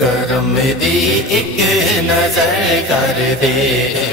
کرم دی ایک نظر کر دے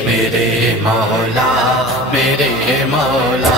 میرے مولا میرے مولا۔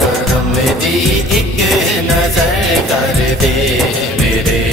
کرم دی ایک نظر کر دے میرے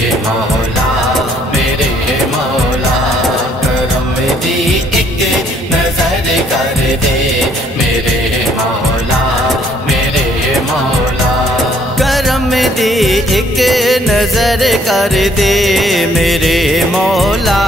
ایک نظر کر دے میرے مولا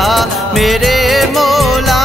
میرے مولا،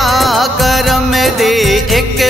کرم دی ایک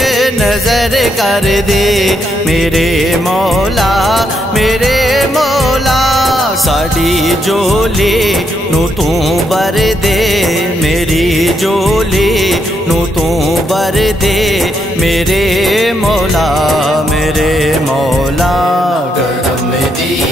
نظر کر دے میرے مولا میرے مولا، ساڈی جولی نو تو بر دے میری جولی نو تو بر دے میرے مولا میرے مولا، کرم دی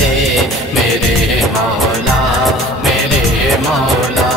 دے میرے مولا میرے مولا۔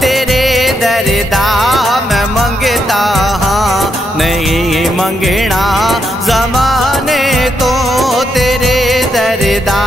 تیرے دردا میں منگتا ہاں نہیں منگنا زمانے تو تیرے دردا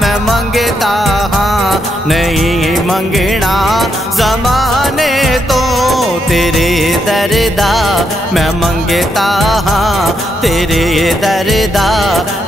میں منگتا ہاں نہیں منگنا زمانے تو تیرے دردا میں منگتا ہاں۔ تیرے دردا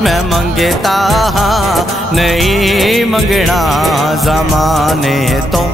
میں منگتا ہاں نہیں منگنا زمانے تو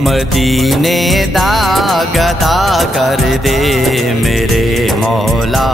مدینے دا گدا کر دے میرے مولا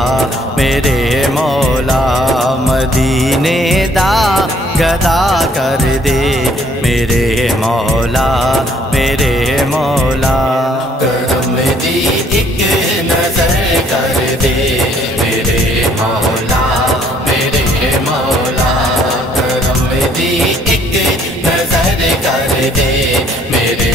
میرے مولا، مدینے دا گدا کر دے میرے مولا میرے مولا۔ کرم دی ایک نظر کر دے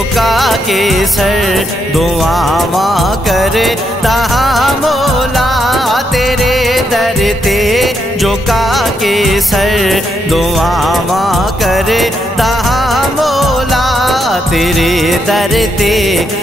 جھکا کے سر دعا کر تہا مولا تیرے در تے جھکا کے سر دعا کر تہا مولا تیرے در تے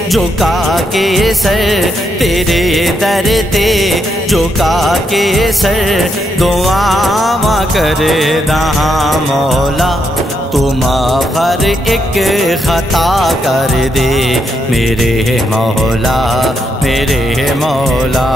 جھکا کے سر، تیرے در تے جھکا کے سر دعا کر دہاں مولا تم ہر ایک خطا کر دے۔ میرے مولا میرے مولا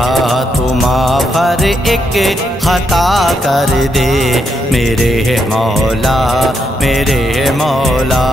تم ہر ایک خطا کر دے۔ میرے مولا میرے مولا۔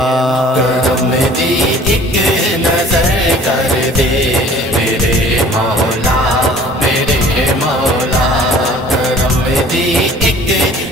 کرم دی ایک نظر کر دے۔ میرے مولا میرے مولا۔ کرم دی ایک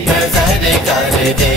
نظر کر دے۔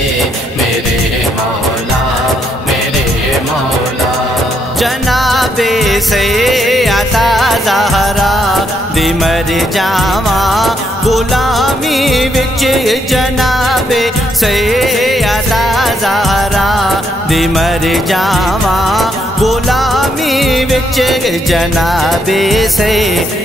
سے عطا زہرا دی مر جاواں غلامی وچ جناب سے عطا زہرا دی مر جاواں، غلامی وچ جناب سے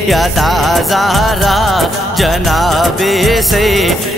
عطا زہرا، جناب سے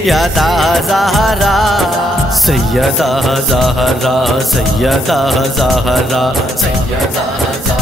عطا زہرا۔ سیدہ زہرا سیدہ زہرا۔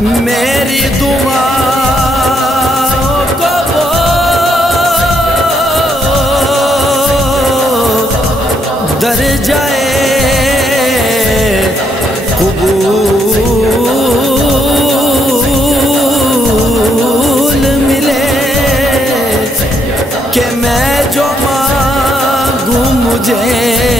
میری دعا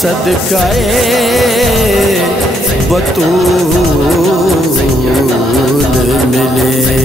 صدقہ بطول ملے۔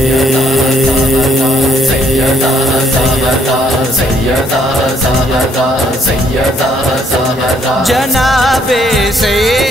جناب سے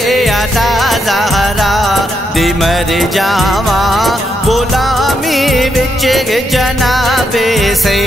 زہرا دی مر جاواں، غلامی وچ جناب سے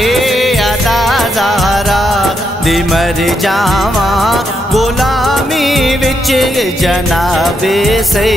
عطا زہرا دی مر جاواں، غلامی وچ جناب سے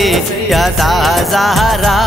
عطا زہرا،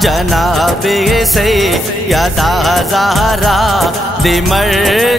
جناب سے عطا زہرا دی مر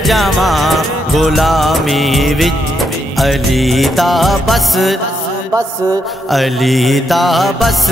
جاواں، غلامی وچ علی دا بس بس، علی دا بس،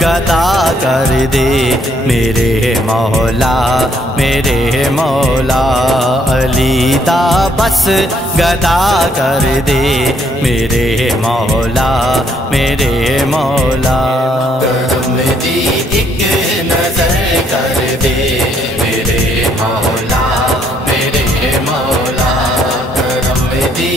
گدا کر دے۔ میرے مولا میرے مولا، علی دا بس، گدا کر دے۔ میرے مولا میرے مولا۔ کرم دی ایک نظر کر دے۔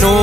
نو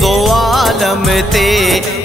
دو عالم تے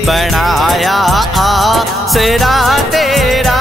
بنایا آ۔ سرا تیرا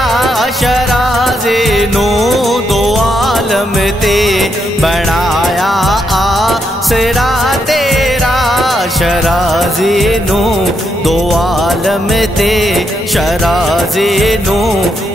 شراز نو دو عالم تے بنایا آ۔ سرا تیرا شرازی نو دو عالم تے شرازی نو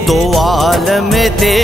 دو عالم تے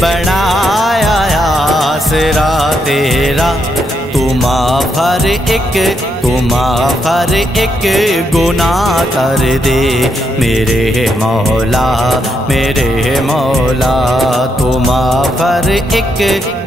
بنایا آسرا تیرا۔ تم ہر ایک تم ہر ایک گناہ کر دے۔ میرے مولا میرے مولا تم ہر ایک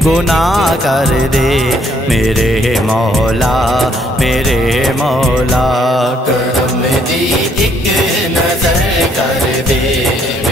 گناہ کر دے۔ میرے مولا میرے مولا، کرم دی ایک نظر کر دے۔